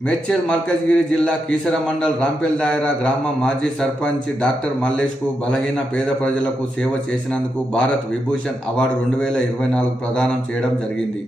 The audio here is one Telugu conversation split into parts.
మేడ్చల్ మల్కజ్గిరి జిల్లా కీసర మండల్ రాంపేల్ దాయరా గ్రామ మాజీ సర్పంచ్ డాక్టర్ మల్లేష్కు బలహీన పేద ప్రజలకు సేవ చేసినందుకు భారత్ విభూషణ్ అవార్డు రెండు వేల ఇరవై నాలుగు ప్రదానం చేయడం జరిగింది.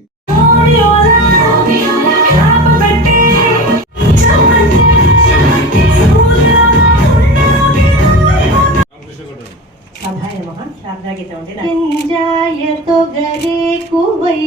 తొగరే కువై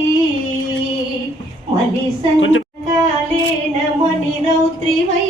మలి సంకాలేన రౌత్రివై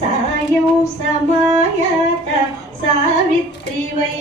సాయం సమాయాత సావిత్రివై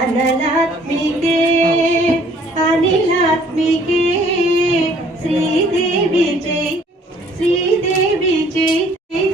అనలాత్మికే అనిలాత్మికే. శ్రీదేవి జై శ్రీదేవి జై.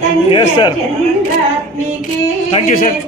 చంద్రాత్మికే. థ్యాంక్ యూ సార్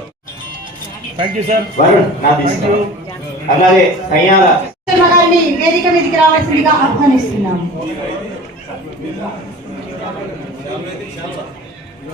అలాగే వేదిక మీదకి రావాల్సిందిగా ఆహ్వానిస్తున్నాం మీరు సార్ భద్రంగా ప్లీజ్ సార్ కొంచెం జరగండి సార్ జరగండి. ఏ సార్ రెడీ ఇంకా సార్ కావాలవుతుంది థ్యాంక్ యూ థ్యాంక్ యూ ఏమంటారు చెప్పండి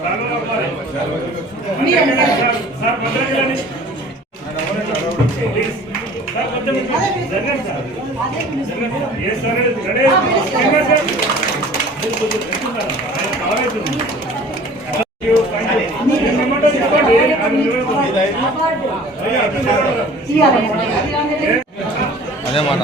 అదే మాట.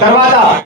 తర్వాత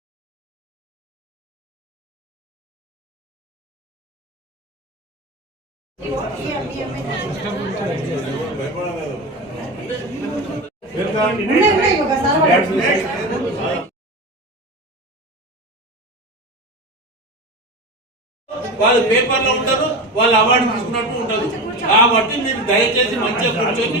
వాళ్ళు పేపర్లో ఉంటారు వాళ్ళు అవార్డు తీసుకున్నట్టు ఉండదు కాబట్టి మీరు దయచేసి మంచిగా కూర్చొని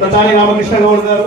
ప్రధాని రామకృష్ణ గౌడ్ గారు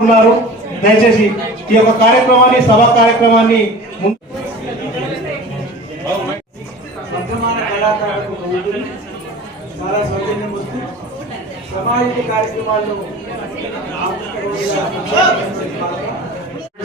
ఉన్నారు. దయచేసి ఈ యొక్క కార్యక్రమాన్ని సభా కార్యక్రమాన్ని ముందు వర్ధమాన కళాకారులకు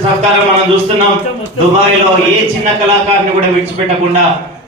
చాలా మనం చూస్తున్నాం. దుబాయ్లో ఏ చిన్న కళాకారుని కూడా విడిచిపెట్టకుండా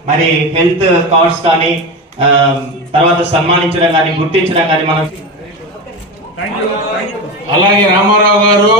మరి హెల్త్ కార్డ్స్ కానీ తర్వాత సన్మానించడం కానీ గుర్తించడం కానీ మనం అలాగే రామారావు గారు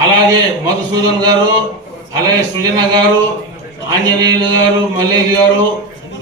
అలాగే మధుసూదన్ గారు అలాగే సృజన గారు ఆంజనేయులు గారు మల్లేష్ గారు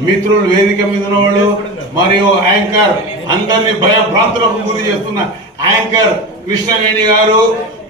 మిత్రులు వేదిక మీద ఉన్నవాళ్ళు మరియు యాంకర్ అందరినీ భయభ్రాంతులకు గురి చేస్తున్న యాంకర్ కృష్ణవేణి గారు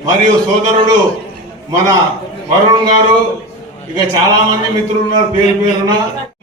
మరియు సోదరుడు మన వరుణ్ గారు. ఇక చాలా మంది మిత్రులు ఉన్నారు పేరు పేరున.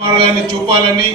మార్గాన్ని చూపాలని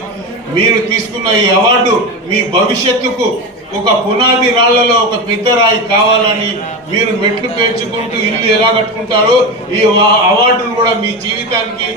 మీరు తీసుకున్న ఈ అవార్డు మీ భవిష్యత్తుకు ఒక పునాది రాళ్ళలో ఒక పెద్ద రాయి కావాలని మీరు మెట్లు పేర్చుకుంటూ ఇల్లు ఎలా కట్టుకుంటారో ఈ అవార్డును కూడా మీ జీవితానికి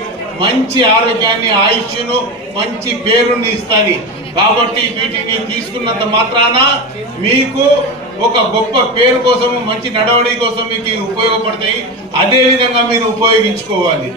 మంచి ఆరోగ్యాన్ని ఆయుష్ను మంచి పేరుని ఇస్తాయి. కాబట్టి వీటిని తీసుకున్నంత మాత్రాన మీకు ఒక గొప్ప పేరు కోసము మంచి నడవడి కోసం మీకు ఉపయోగపడతాయి. అదేవిధంగా మీరు ఉపయోగించుకోవాలి.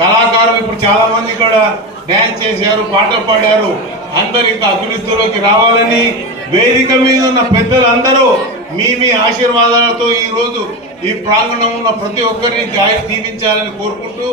కళాకారులు ఇప్పుడు చాలా మంది కూడా డ్యాన్స్ చేశారు పాటలు పాడారు. అందరు ఇంకా అభివృద్ధిలోకి రావాలని వేదిక మీద ఉన్న పెద్దలందరూ మీ మీ ఆశీర్వాదాలతో ఈ రోజు ఈ ప్రాంగణం ఉన్న ప్రతి ఒక్కరిని దారి దీవించాలని కోరుకుంటూ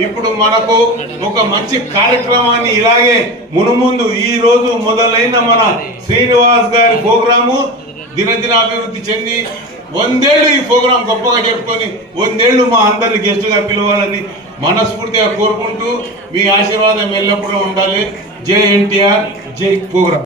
ఇప్పుడు మనకు ఒక మంచి కార్యక్రమాన్ని ఇలాగే మునుముందు ఈ రోజు మొదలైన మన శ్రీనివాస్ గారి ప్రోగ్రాము దినదిన అభివృద్ధి చెంది వందేళ్ళు ఈ ప్రోగ్రాం గొప్పగా చెప్పుకొని వందేళ్ళు మా అందరిని గెస్టుగా పిలవాలని మనస్ఫూర్తిగా కోరుకుంటూ మీ ఆశీర్వాదం ఎల్లప్పుడూ ఉండాలి. జై ఎన్టీఆర్ జై ప్రోగ్రాం.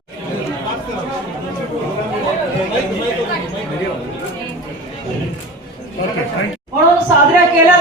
साजरा केला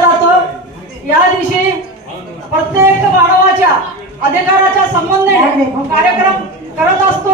या दिवशी प्रत्येक मानवाच्या अधिकाराच्या संबंधित कार्यक्रम करत असतो.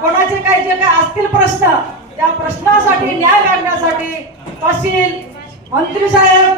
कोणाचे काही जे काही असतील प्रश्न त्या प्रश्नासाठी न्याय मागण्यासाठी तहसील मंत्री साहेब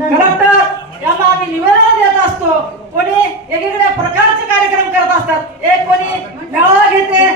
कलेक्टर यांना आम्ही निवेदन देत असतो. कोणी वेगवेगळ्या प्रकारचे कार्यक्रम करत असतात. एक कोणी मेळावा घेते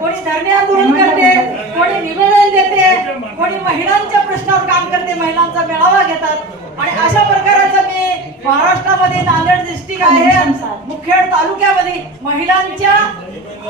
कोणी धरणे आंदोलन करते कोणी निवेदन देते कोणी महिलांच्या प्रश्नावर काम करते महिलांचा मेळावा घेतात. आणि अशा प्रकाराचं मी महाराष्ट्रामध्ये नांदेड डिस्ट्रिक्ट आहे मुखेड तालुक्यामध्ये महिलांच्या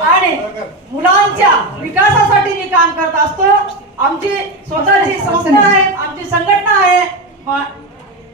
आणि मुलांच्या विकासासाठी मी काम करत असतो. आमची स्वतःची संस्था आहे आमची संघटना आहे.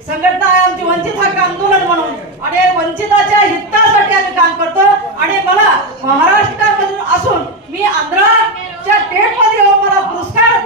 संघटना आहे आमची वंचित हक्क आंदोलन म्हणून. आणि वंचिताच्या हितासाठी आम्ही काम करतो. आणि मला महाराष्ट्रामधून असून मी आंध्राच्या मध्ये येऊन मला पुरस्कार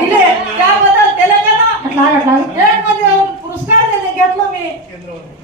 दिले. त्याबद्दल तेलंगणा स्टेटमध्ये येऊन पुरस्कार दिले घेतलो मी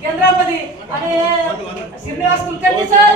केंद्रामध्ये. आणि श्रीनिवास कुलकर्णी सर.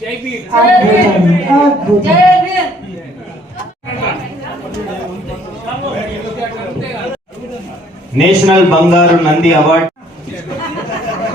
जय भीम. जय भीम. నేషనల్ బంగారు నంది అవార్డు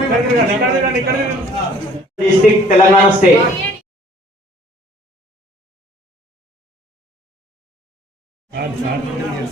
డిస్టిక్ తిరగండి, ఇక్కడ తిరగండి, తెలంగాణ స్టేట్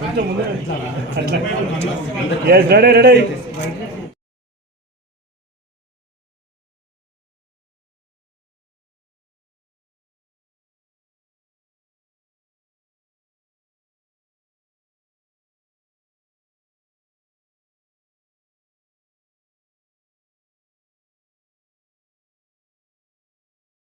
కొంచెం ముందు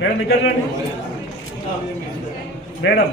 మేడం ఇక్కడ రండి మేడం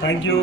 థ్యాంక్ యూ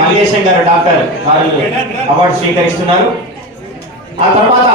మల్లేశం గారు డాక్టర్ వారు అవార్డు స్వీకరిస్తున్నారు. ఆ తర్వాత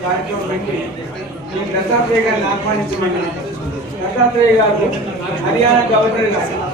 కార్యక్రమం పెట్టి ఈ దత్తాత్రేయ గారిని ఆహ్వానించమని దత్తాత్రేయ గారు హర్యానా గవర్నర్ గారు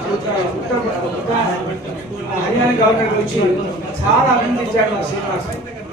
హర్యానా గవర్నర్గా వచ్చి చాలా అభినందించాడు మా శ్రీనివాస్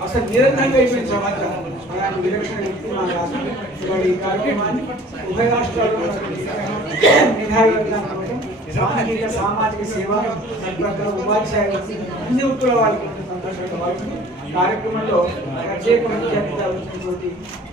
అసలు నిరంతరంగా అయిపోయింది సమాచారం అలాంటి విలక్షణ వ్యక్తి మా రాష్ట్రం ఇవాళ ఈ కార్యక్రమాన్ని ఉభయ రాష్ట్రాల్లో నిధానం సాంఘిక సామాజిక సేవ సద్వర్గ ఉపాధ్యాయులు అన్ని ఉత్తర వాళ్ళకి సంతోషంగా పాల్గొని కార్యక్రమంలో ప్రత్యేకమైన ముఖ్య అతిథిగా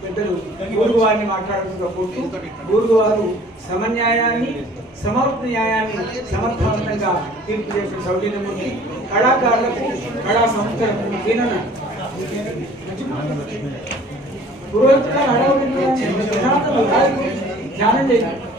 పెద్దలు గూరుగు వారిని మాట్లాడుతూ కోరుతూ గూరుగు వారు సమన్యాయాన్ని సమర్థ న్యాయాన్ని సమర్థవంతంగా తీర్పు చేసిన సౌజన్యమూర్తి కళాకారులకు కళా సంస్థలకు దీనన పురోహితుల హడావుడిని ధ్యానం చేయాలి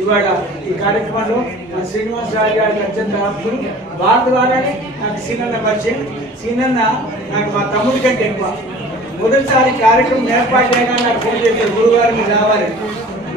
ఇవాళ ఈ కార్యక్రమంలో మన శ్రీనివాస్ రాజు గారికి అత్యంత ఆప్తులు. వారి ద్వారానే నాకు సీనన్న పరిచయం. సీనన్న నాకు మా తమ్ముడి కంటే ఎక్కువ. మొదటిసారి కార్యక్రమం ఏర్పాటు చేయడానికి నాకు ఫోన్ చేశారు గురుగారు మీరు రావాలి.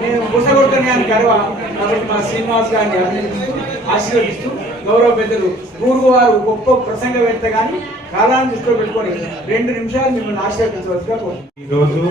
నేను ముసగొట్టని అని గర్వ కాబట్టి మా శ్రీనివాస్ గారిని అభినందిస్తూ ఆశీర్వదిస్తూ గౌరవ పెద్దలు గురువు వారు గొప్ప ప్రసంగవేత్త కానీ కాలాన్ని దృష్టిలో పెట్టుకొని రెండు నిమిషాలు మిమ్మల్ని ఆశీర్వదించవలసిగా కోరుతున్నాను. ఈరోజు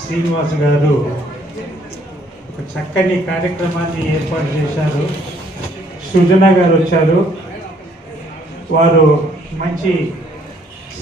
శ్రీనివాస్ గారు ఒక చక్కని కార్యక్రమాన్ని ఏర్పాటు చేశారు. సృజన గారు వచ్చారు. వారు మంచి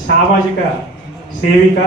సామాజిక సేవిక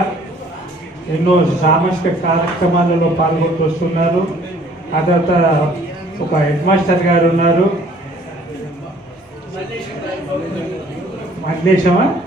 ఎన్నో సామాజిక కార్యక్రమాలలో పాల్గొంటూ వస్తున్నారు. ఆ తర్వాత ఒక హెడ్ మాస్టర్ గారు ఉన్నారు. మల్లేశమా?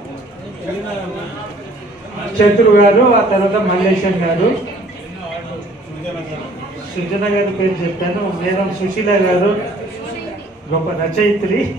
చంద్రు గారు ఆ తర్వాత మల్లేశం గారు. సుజన గారి పేరు చెప్పాను. మేడం సుశీల గారు గొప్ప రచయిత్రి.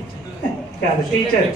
కాదు టీచర్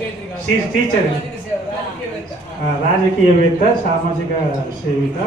షీజ్ టీచర్ రాజకీయవేత్త సామాజిక సేవిత.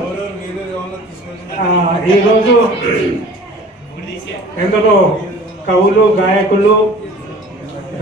ఈరోజు ఎందరో కవులు గాయకులు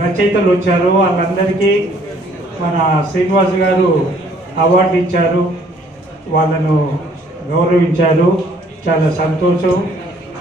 రచయితలు వచ్చారు. వాళ్ళందరికీ మన శ్రీనివాస్ గారు అవార్డు ఇచ్చారు. వాళ్ళను గౌరవించారు. చాలా సంతోషం.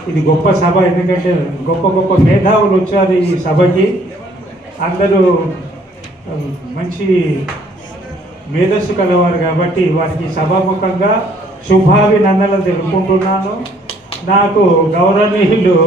ఇది గొప్ప సభ ఎందుకంటే గొప్ప గొప్ప మేధావులు వచ్చారు ఈ సభకి. అందరూ మంచి మేధస్సు కలవారు కాబట్టి వారికి సభాముఖంగా శుభాభినందనలు తెలుపుకుంటున్నాను. నాకు గౌరవనీయులు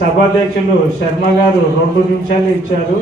సభాధ్యక్షులు శర్మ గారు రెండు నిమిషాలు ఇచ్చారు.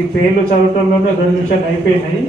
ఈ పేర్లు చదవటంలోనే రెండు నిమిషాలు అయిపోయినాయి.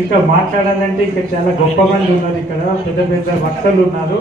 ఇంకా మాట్లాడాలంటే ఇంకా చాలా గొప్ప మంది ఉన్నారు ఇక్కడ. పెద్ద పెద్ద భక్తులు ఉన్నారు.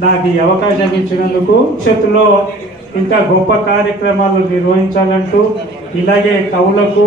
నాకు ఈ అవకాశం ఇచ్చినందుకు భవిష్యత్తులో ఇంకా గొప్ప కార్యక్రమాలు నిర్వహించాలంటూ ఇలాగే కవులకు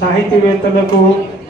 సాహితీవేత్తలకు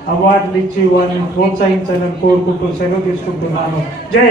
అవార్డులు ఇచ్చి వారిని ప్రోత్సహించాలని కోరుకుంటూ సెలవు తీసుకుంటున్నాను. జై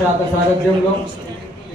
శాఖ సారథ్యంలో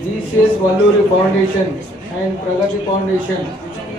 GCS Valluri foundation and Pragathi foundation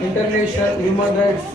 international human rights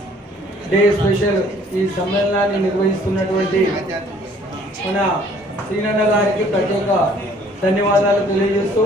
day special ఈ సమ్మేళనాన్ని నిర్వహిస్తున్నటువంటి మన శ్రీనన్న గారికి ప్రత్యేక ధన్యవాదాలు తెలియజేస్తూ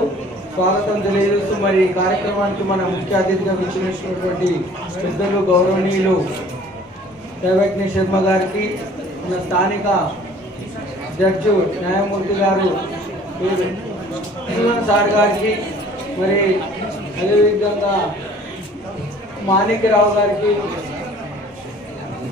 స్వాగతం తెలియజేస్తూ మరి ఈ కార్యక్రమానికి మన ముఖ్య అతిథిగా విచ్చేసినటువంటి పెద్దలు గౌరవనీయులు దేవజ్ఞ శర్మ గారికి మన స్థానిక జడ్జు న్యాయమూర్తి గారు సార్ గారికి మరి అదేవిధంగా మాణిక్యరావు గారికి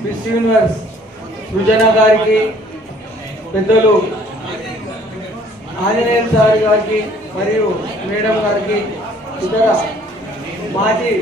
మిస్ యూనివర్స్ సృజన గారికి పెద్దలు ఆంజనేయ సార్ గారికి మరియు మేడం గారికి ఇతర మాజీ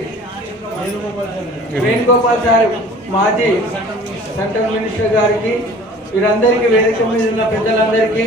వేణుగోపాల్ సార్ మాజీ సెంట్రల్ మినిస్టర్ గారికి వీరందరికీ వేదిక మీద ఉన్న పెద్దలందరికీ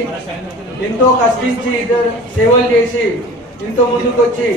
ఎంతో కష్టించి ఇద్దరు సేవలు చేసి ఎంతో ముందుకు వచ్చి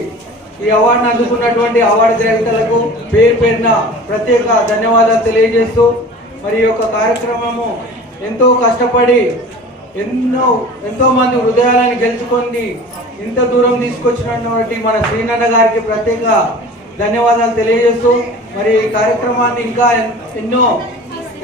ఈ అవార్డును అందుకున్నటువంటి అవార్డు గ్రహీతలకు పేరు పేరున ప్రత్యేక ధన్యవాదాలు తెలియజేస్తూ మరి ఈ యొక్క కార్యక్రమము ఎంతో కష్టపడి ఎన్నో ఎంతో మంది హృదయాలను గెలుచుకొని ఇంత దూరం తీసుకొచ్చినటువంటి మన శ్రీనన్న గారికి ప్రత్యేక ధన్యవాదాలు తెలియజేస్తూ మరి ఈ కార్యక్రమాన్ని ఇంకా ఎన్నో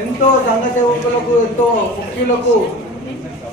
ఎంతో సంఘ సేవకులకు ఎంతో ముఖ్యులకు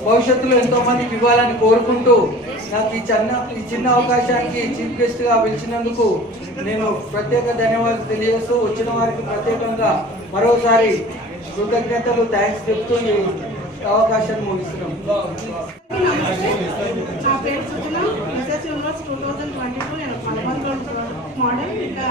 భవిష్యత్తులో ఎంతో మందికి ఇవ్వాలని కోరుకుంటూ నాకు ఈ చిన్న ఈ చిన్న అవకాశానికి చీఫ్ గెస్ట్గా పిలిచినందుకు నేను ప్రత్యేక ధన్యవాదాలు తెలియజేస్తూ వచ్చిన వారికి ప్రత్యేకంగా మరోసారి కృతజ్ఞతలు థ్యాంక్స్ చెప్తూ అవకాశాన్ని ముగిస్తున్నాం. నా పేరు Sujana. SS universe two thousand twenty two నేను మోడల్. ఇంకా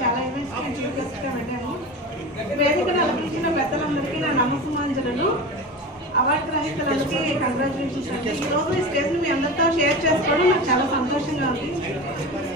చాలా ఈవెంట్స్కి చీఫ్ గెస్ట్గా వెళ్ళాను. వేదికను అలంకరించిన పెద్దలందరికీ నా అవార్డు గ్రహీతలందరికీ కంగ్రాచులేషన్స్ అండి. ఈరోజు ఈ స్టేజ్ని మీ అందరితో షేర్ చేసుకోవడం నాకు చాలా సంతోషంగా ఉంది.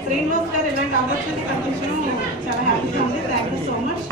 శ్రీనివాస్ గారు ఇలాంటి ఆపర్చునిటీ కల్పించడం చాలా హ్యాపీగా ఉంది. Thank you so much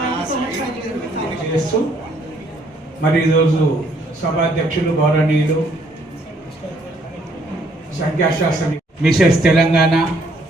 thank you so much మరి ఈరోజు సభాధ్యక్షులు గౌరవనీయులు సంఖ్యాశాస్త్ర మిసెస్ తెలంగాణ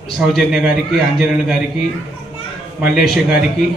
సౌజన్య గారికి అంజనల్ గారికి మల్లేష్ గారికి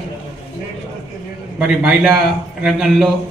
మరి మహిళా రంగంలో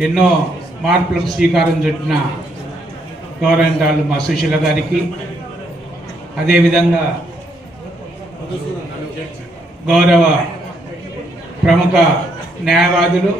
ఎన్నో మార్పులకు శ్రీకారం చుట్టిన గౌరవంతాలు మా సుశీల గారికి. అదేవిధంగా గౌరవ ప్రముఖ న్యాయవాదులు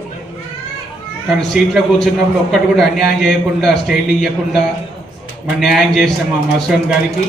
తన సీట్లో కూర్చున్నప్పుడు ఒక్కటి కూడా అన్యాయం చేయకుండా స్టైల్ ఇవ్వకుండా మన న్యాయం చేసిన మా మసూన్ గారికి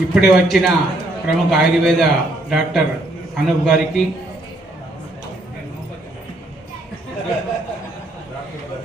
ఇప్పుడే వచ్చిన ప్రముఖ ఆయుర్వేద డాక్టర్ అనూప్ గారికి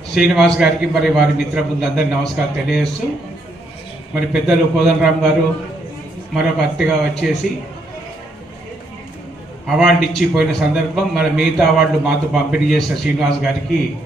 శ్రీనివాస్ గారికి మరి వారి మిత్ర అందరి నమస్కారం తెలియజేస్తూ మరి పెద్దలు కోదండరామ్ గారు మరొక అత్తగా వచ్చేసి అవార్డు ఇచ్చిపోయిన సందర్భం మరి మిగతా అవార్డు మాతో పంపిణీ చేసిన శ్రీనివాస్ గారికి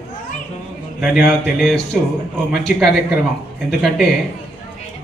ధన్యవాదాలు తెలియజేస్తూ ఓ మంచి కార్యక్రమం. ఎందుకంటే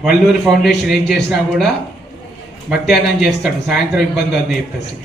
వల్లూరి ఫౌండేషన్ ఏం చేసినా కూడా మధ్యాహ్నం చేస్తాడు సాయంత్రం ఇబ్బంది అని చెప్పేసి.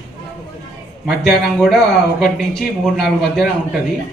మధ్యాహ్నం కూడా ఒకటి నుంచి మూడు నాలుగు మధ్యాహ్నం ఉంటుంది.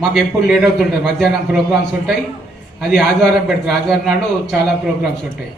మాకు ఎప్పుడు లేట్ అవుతుంటుంది. మధ్యాహ్నం ప్రోగ్రామ్స్ ఉంటాయి. అది ఆదివారం పెడతారు. ఆదివారం నాడు చాలా ప్రోగ్రామ్స్ ఉంటాయి.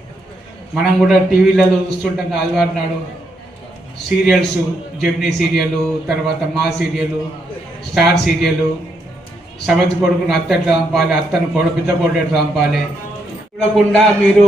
మనం కూడా టీవీలలో చూస్తుంటాం ఆదివారం నాడు. సీరియల్స్ జెమినీ సీరియల్ తర్వాత మా సీరియలు స్టార్ సీరియలు సవతి కొడుకును అత్త ఎట్లా చంపాలి అత్తను కొడు పెద్ద కొడు చంపాలి చూడకుండా మీరు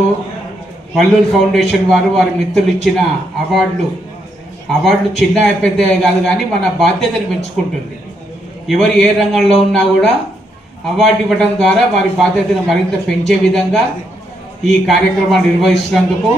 మల్లూరు ఫౌండేషన్ వారు వారి మిత్రులు ఇచ్చిన అవార్డులు అవార్డులు చిన్న పెద్ద కాదు కానీ మన బాధ్యతను పెంచుకుంటుంది. ఎవరు ఏ రంగంలో ఉన్నా కూడా అవార్డు ఇవ్వడం ద్వారా వారి బాధ్యతను మరింత పెంచే విధంగా ఈ కార్యక్రమాన్ని నిర్వహిస్తున్నందుకు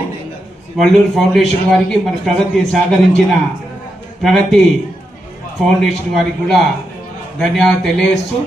వల్లూరు ఫౌండేషన్ వారికి మన ప్రగతి సహకరించిన ప్రగతి ఫౌండేషన్ వారికి కూడా ధన్యవాదాలు తెలియజేస్తూ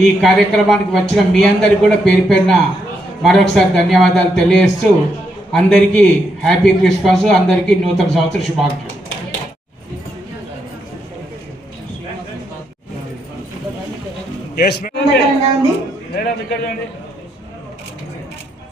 ఈ కార్యక్రమానికి వచ్చిన మీ అందరికి కూడా పేరు పేరున మరొకసారి ధన్యవాదాలు తెలియజేస్తూ అందరికీ హ్యాపీ క్రిస్మస్ అందరికీ నూతన సంవత్సర శుభాకాంక్షలు.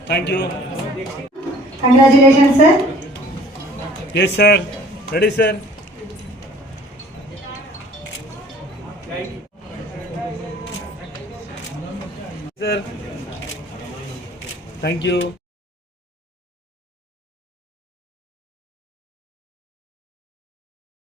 Thank you congratulation sir yes sir ready sir sir thank you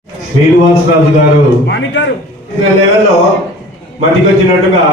Srinivasaraju garu లెవెల్లో మధ్యకొచ్చినట్టుగా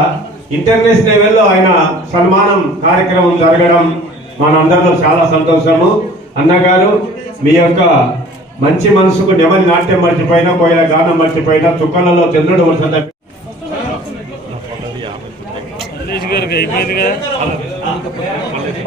ఇంటర్నేషనల్ లెవెల్లో ఆయన సన్మానం కార్యక్రమం జరగడం మనందరిలో చాలా సంతోషము. అన్నగారు మీ యొక్క మంచి మనసుకు నెమలి నాట్యం మర్చిపోయినా కోయిల గానం మర్చిపోయినా చుక్కలలో చంద్రుడు వరుస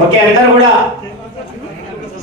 ఓకే అందరూ కూడా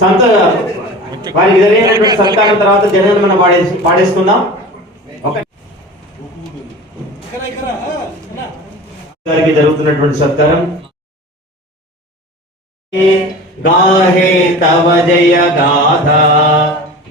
సంత వారికి జరిగినటువంటి సత్కారం తర్వాత జనగణమన పాడేసి పాడేసుకుందాం. ఓకే. గారికి జరుగుతున్నటువంటి సత్కారం. गाहे तव जय गाथा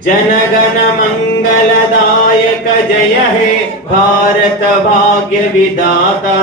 जनगण मङ्गलदायक जय हे भारत भाग्य विदाता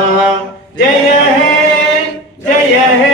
जय हे जय हे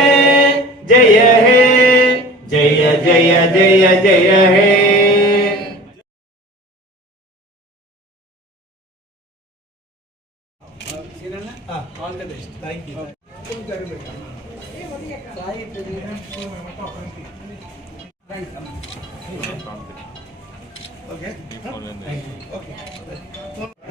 जय हे, जय जय जय जय हे All the. Thank you.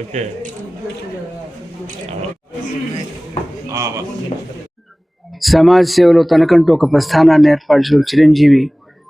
Okay. సమాజ సేవలో తనకంటూ ఒక ప్రస్థానాన్ని ఏర్పాటు చిరంజీవి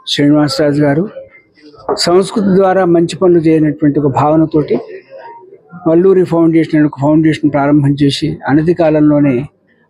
శ్రీనివాసరాజు గారు సంస్కృతి ద్వారా మంచి పనులు చేయనటువంటి ఒక భావనతోటి వల్లూరి ఫౌండేషన్ అనే ఒక ఫౌండేషన్ ప్రారంభం చేసి అనతి కాలంలోనే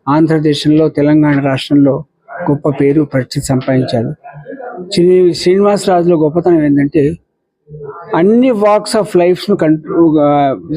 ఆంధ్రదేశంలో తెలంగాణ రాష్ట్రంలో గొప్ప పేరు ప్రసిద్ధి సంపాదించారు. శ్రీ శ్రీనివాసరాజులో గొప్పతనం ఏంటంటే అన్ని వాక్స్ ఆఫ్ లైఫ్ను కన్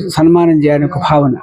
సన్మానం చేయాలని ఒక భావన.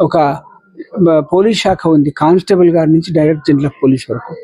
ఒక పోలీస్ శాఖ ఉంది. కానిస్టేబుల్ గారి నుంచి డైరెక్టర్ జనరల్ పోలీస్ వరకు.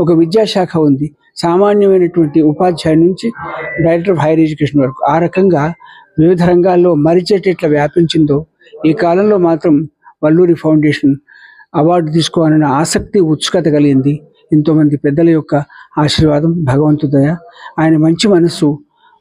ఒక విద్యాశాఖ ఉంది. సామాన్యమైనటువంటి ఉపాధ్యాయుల నుంచి డైరెక్టర్ ఆఫ్ హైయర్ ఎడ్యుకేషన్ వరకు. ఆ రకంగా వివిధ రంగాల్లో మరిచెట్టు వ్యాపించిందో ఈ కాలంలో మాత్రం వల్లూరి ఫౌండేషన్ అవార్డు తీసుకోవాలన్న ఆసక్తి ఉత్సుకత కలిగింది. ఎంతోమంది పెద్దల యొక్క ఆశీర్వాదం భగవంతుదయ ఆయన మంచి మనస్సు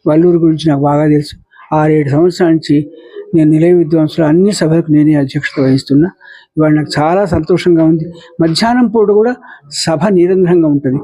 వల్లూరు గురించి నాకు బాగా తెలుసు. ఆరేడు సంవత్సరాల నుంచి నేను నిలయ విద్వాంసులు అన్ని సభలకు నేనే అధ్యక్షత వహిస్తున్నా. ఇవాళ నాకు చాలా సంతోషంగా ఉంది. మధ్యాహ్నం పూట కూడా సభ నిరంతరంగా ఉంటుంది.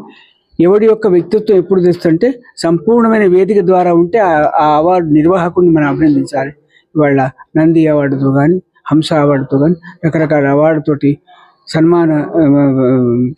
ఎవడి యొక్క వ్యక్తిత్వం ఎప్పుడు తెస్తుంటే సంపూర్ణమైన వేదిక ద్వారా ఉంటే ఆ- ఆ అవార్డు నిర్వాహకుడిని మనం అభినందించాలి. ఇవాళ నంది అవార్డుతో కానీ హంస అవార్డుతో కానీ రకరకాల అవార్డుతోటి సన్మాన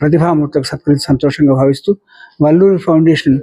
ప్రతిభామూర్తకు సత్కరించి సంతోషంగా భావిస్తూ వల్లూరి ఫౌండేషన్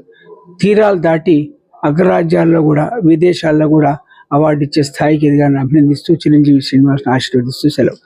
తీరాలు దాటి అగ్రరాజ్యాల్లో కూడా విదేశాల్లో కూడా అవార్డు ఇచ్చే స్థాయికి ఎదిగాలని అభినందిస్తూ చిరంజీవి శ్రీనివాస్ని ఆశీర్వదిస్తూ సెలవు.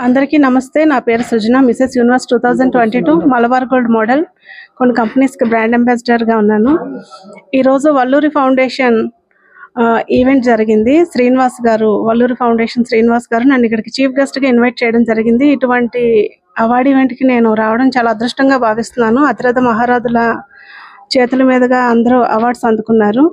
అందరికీ నమస్తే. నా పేరు Srujana Mrs universe two thousand twenty two Malabar gold model. కొన్ని కంపెనీస్కి బ్రాండ్ అంబాసిడర్గా ఉన్నాను. ఈరోజు వల్లూరి ఫౌండేషన్ ఈవెంట్ జరిగింది. శ్రీనివాస్ గారు వల్లూరు ఫౌండేషన్ శ్రీనివాస్ గారు నన్ను ఇక్కడికి చీఫ్ గెస్ట్గా ఇన్వైట్ చేయడం జరిగింది. ఇటువంటి అవార్డు ఈవెంట్కి నేను రావడం చాలా అదృష్టంగా భావిస్తున్నాను. అతిరథ మహారాజుల చేతుల మీదుగా అందరూ అవార్డ్స్ అందుకున్నారు.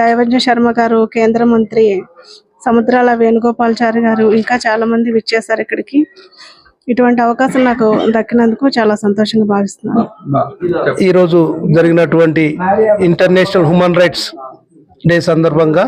దైవజ్ఞ శర్మ గారు కేంద్ర మంత్రి సముద్రాల వేణుగోపాల్చారి గారు ఇంకా చాలా మంది విచ్చేశారు ఇక్కడికి. ఇటువంటి అవకాశం నాకు దక్కినందుకు చాలా సంతోషంగా భావిస్తున్నాను. ఈరోజు జరిగినటువంటి ఇంటర్నేషనల్ హ్యూమన్ రైట్స్ డే సందర్భంగా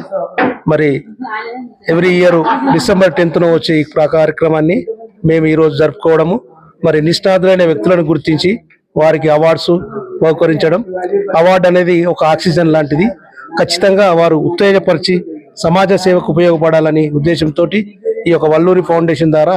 మరి ఎవ్రీ ఇయర్ డిసెంబర్ టెన్త్న వచ్చే ఈ కార్యక్రమాన్ని మేము ఈరోజు జరుపుకోవడము. మరి నిష్ణాతులైన వ్యక్తులను గుర్తించి వారికి అవార్డ్స్ బహుకరించడం. అవార్డు అనేది ఒక ఆక్సిజన్ లాంటిది. ఖచ్చితంగా వారు ఉత్తేజపరిచి సమాజ సేవకు ఉపయోగపడాలని ఉద్దేశంతో ఈ యొక్క వల్లూరి ఫౌండేషన్ ద్వారా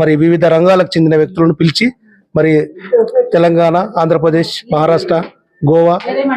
మరి వివిధ రంగాలకు చెందిన వ్యక్తులను పిలిచి మరి తెలంగాణ ఆంధ్రప్రదేశ్ మహారాష్ట్ర గోవా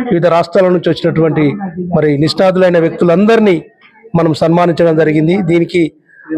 వివిధ రాష్ట్రాల నుంచి వచ్చినటువంటి మరి నిష్ణాతులైన వ్యక్తులందరినీ మనం సన్మానించడం జరిగింది. దీనికి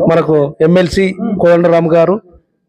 మనకు ఎమ్మెల్సీ కోదండరామ్ గారు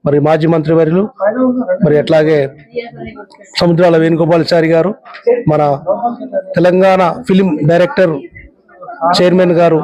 మరి మాజీ మంత్రి వర్యులు మరి అట్లాగే సముద్రాల వేణుగోపాలచారి గారు మన తెలంగాణ ఫిలిం డైరెక్టర్ చైర్మన్ గారు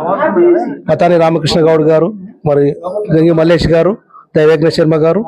పతాని రామకృష్ణ గౌడ్ గారు మరి గంగి మల్లేష్ గారు దైవజ్ఞ శర్మ గారు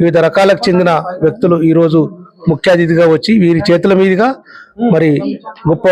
వివిధ రకాలకు చెందిన వ్యక్తులు ఈరోజు ముఖ్య అతిథిగా వచ్చి వీరి చేతుల మీదుగా మరి గొప్ప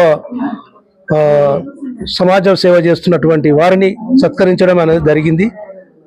సమాజం సేవ చేస్తున్నటువంటి వారిని సత్కరించడం అనేది జరిగింది.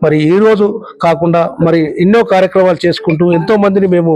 మరి ఈ రోజు కాకుండా మరి ఎన్నో కార్యక్రమాలు చేసుకుంటూ ఎంతో మందిని మేము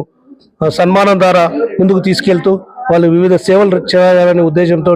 సన్మానం ద్వారా ముందుకు తీసుకెళ్తూ వాళ్ళు వివిధ సేవలు చేయాలనే ఉద్దేశంతో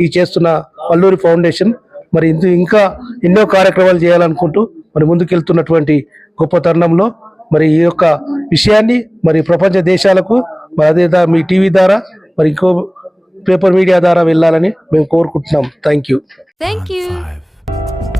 ఈ చేస్తున్న పల్లూరి ఫౌండేషన్ మరి ఇందు ఇంకా ఎన్నో కార్యక్రమాలు చేయాలనుకుంటూ మరి ముందుకెళ్తున్నటువంటి గొప్ప తరుణంలో మరి ఈ యొక్క విషయాన్ని మరి ప్రపంచ దేశాలకు మరి అదే మీ టీవీ ద్వారా మరి ఇంకో పేపర్ మీడియా ద్వారా వెళ్ళాలని మేము కోరుకుంటున్నాం. Thank you Thank you.